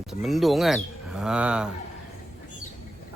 macam mendung kan. Ha.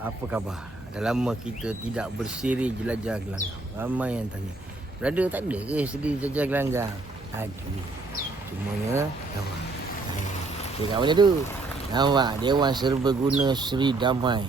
Apa khabar? Dah lama kita tidak bersiri jelajah gelanggang. Ramai yang tanya. Brother tak ada ke siri jelajah gelanggang? Ada. Cumanya kawan. Kat mana tu? Nampak Dewan Serbaguna Seri Damai.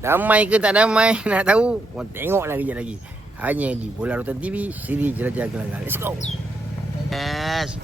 Damai ke tak damai nak tahu? Korang tengoklah kejap lagi. Hanya di Bola Rotan TV Siri Jelajah Gelanggang. Let's go. Yes.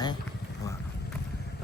Eh?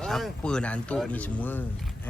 Siapa nak hantuk ni semua?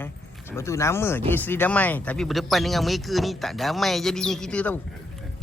Eh? Sebab tu nama dia Seri Damai. Tapi berdepan dengan mereka ni Tak damai jadinya kita tahu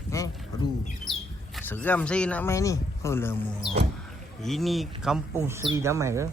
Eh, aduh. Seram saya nak main ni. Alamak. Ini kampung Seri Damai ke?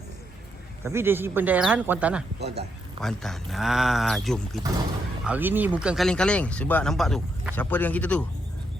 Tapi dari segi pendaerahan Kuantan lah. Kuantan. Kuantan. Nah, jom kita. Hari ni bukan kaleng-kaleng Sebab nampak tu. Siapa dengan kita tu?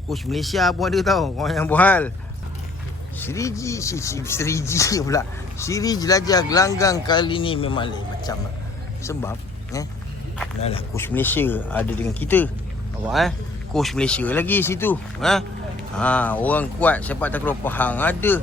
Coach Malaysia pun ada tau. Orang yang buat Seriji si, si, Seriji pula. Siri jelajah gelanggang kali ni memang lain macam. Sebab eh, Dah lah Coach Malaysia ada dengan kita. Nampak eh Coach Malaysia lagi situ eh? ha, Orang kuat sepak takraw Pahang ada.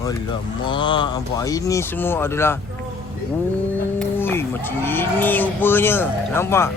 Alamak Nampak ini semua adalah Ui Macam ini rupanya Nampak?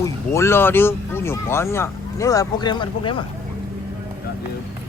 Ui bola dia punya banyak. Ni lah program ada program lah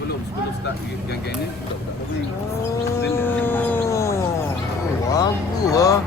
sebelum sebelum start gang-gang ni tak apa ni. Oh, bagus lah.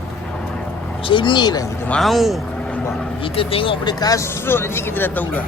Macam ni lah kita mahu. Nampak? Kita tengok pada kasut je kita dah tahu lah.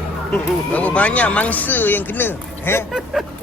Berapa banyak mangsa yang kena. Eh?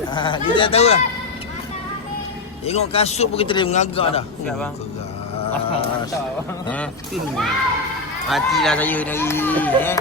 Ha, kita dah tahu lah. Tengok kasut pun kita dah mengagak dah. Siap, bang. Keras. Ha? Matilah saya ni. Eh?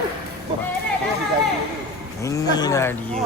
Inilah dia.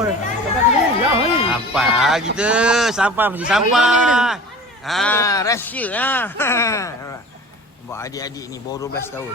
Sampai lah kita. Sampai mesti sampai. Ha, rahsia ha. Nampak adik-adik ni baru 12 tahun.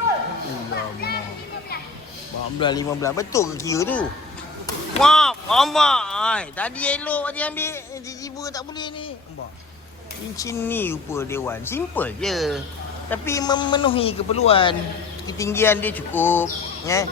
Alamak. 14 15 betul ke kira tu? Nampak. Hai, tadi elok dia ambil, tiba-tiba tak boleh ni. Nampak. Cincin ni rupa dewan. Simple je. Tapi memenuhi keperluan. Ketinggian dia cukup. Eh?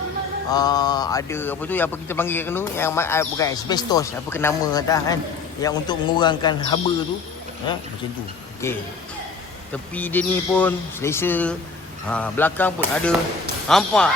Uh, ada apa tu yang apa kita panggil kan tu? Yang uh, bukan asbestos apa ke nama dah kan? Yang untuk mengurangkan haba tu. Eh? macam tu. Okey. Tepi dia ni pun selesa. Ha, belakang pun ada. Nampak?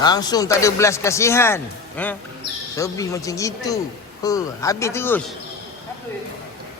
Langsung tak ada belas kasihan. Eh? sebih macam gitu. Huh, habis terus.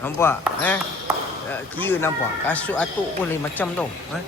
Nampak? Eh? Kira nampak. Kasut atuk pun lain macam tau. Eh?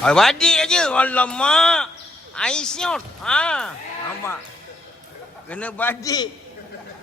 Ay, badik aja alamak Aisyot ha, nampak kena badik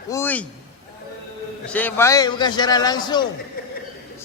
ui saya baik bukan secara langsung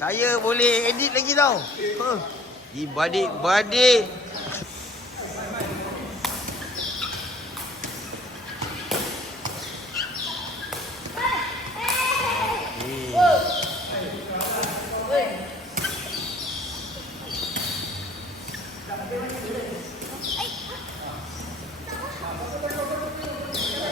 saya boleh edit lagi tau. Huh. Di badik-badik. Ui.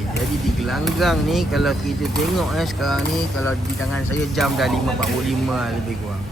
Okey, jadi di gelanggang ni kalau kita tengok eh sekarang ni kalau di tangan saya jam dah 5.45 lebih kurang.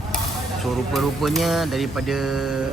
So rupa-rupanya daripada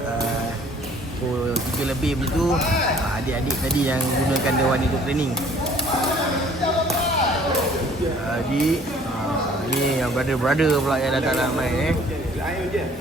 uh, 3 lebih macam tu uh, adik-adik tadi yang gunakan dewan untuk training. Jadi uh, ni yang brother-brother pula yang datang main eh.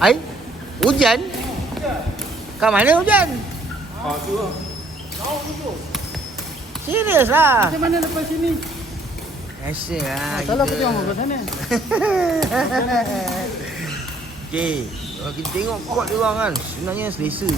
Ai? Hujan? Kat mana hujan? Ah tu lah. Serius lah. Macam mana lepas sini? Biasa lah Salah kita. orang ke sana. Okey, kalau kita tengok kuat dia orang kan, sebenarnya selesa.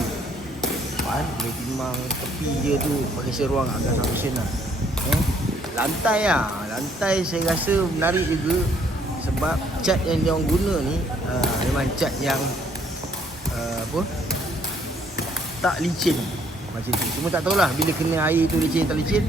Kan, boleh timbang tepi dia tu pakai seruang agak sen lah. Eh? Lantai lah, lantai saya rasa menarik juga sebab cat yang dia orang guna ni uh, memang cat yang uh, apa? Tak licin macam tu. Cuma tak tahulah bila kena air tu licin tak licin.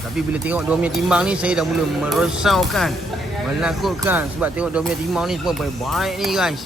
Tapi bila tengok dia punya timbang ni saya dah mula meresaukan, menakutkan sebab tengok dia punya timbang ni semua baik-baik ni guys.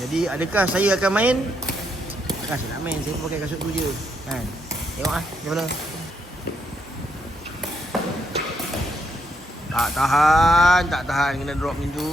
Jadi adakah saya akan main? Takkan saya nak main, saya pakai kasut tu je. Kan? Tengok ah, macam mana? Tak tahan, tak tahan kena drop macam tu.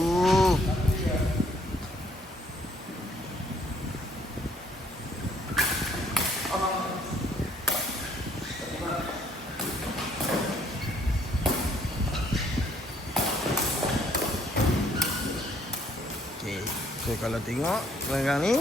So kalau tengok Sekarang ni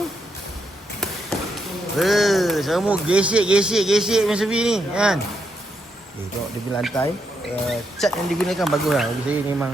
Eh, semua gesek gesek gesek macam sebi ni kan. Eh, tengok dia punya lantai. Uh, cat yang digunakan baguslah. Bagi saya ni memang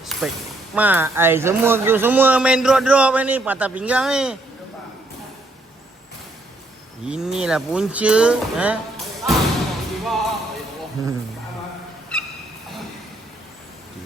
spek. Mak, ai semua tu semua main drop drop ni patah pinggang ni. Inilah punca, eh. Ha? Hmm.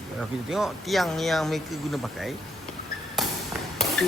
Kalau kita tengok tiang yang mereka guna pakai tu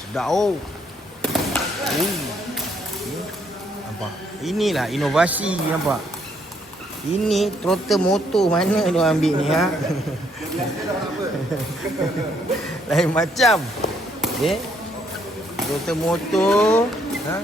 sedap oh. Oh. Nampak? Inilah inovasi nampak. Ini throttle motor mana dia ambil ni ha? Lain macam. Okay. Throttle motor ha?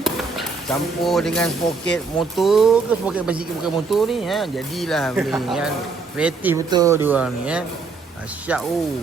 Campur dengan sprocket motor ke sprocket basikal bukan motor ni ha? Jadilah benda ni kan. Kreatif betul dia orang ni ya. Asyik oh.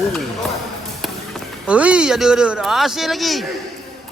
Oh. Oi, ada ada ada. Asyik lagi.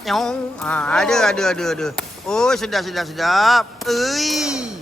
Nyong. Ha, ada ada ada ada. Oh, sedap sedap sedap. Oi.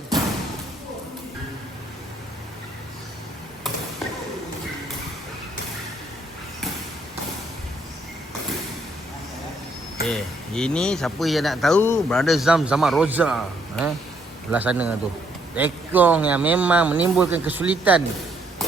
Eh, ini siapa yang nak tahu Brother Zam sama Roza eh, Belah sana tu Tekong yang memang menimbulkan kesulitan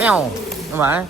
Meow Nampak eh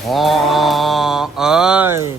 Oh, ai.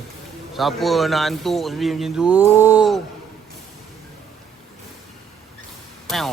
Siapa nak antuk sebi macam tu? Meow.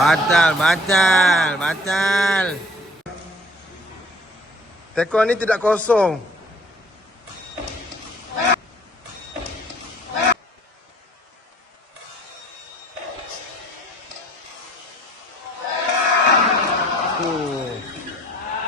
Batal, batal, batal. Tekon ni tidak kosong.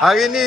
Hari ni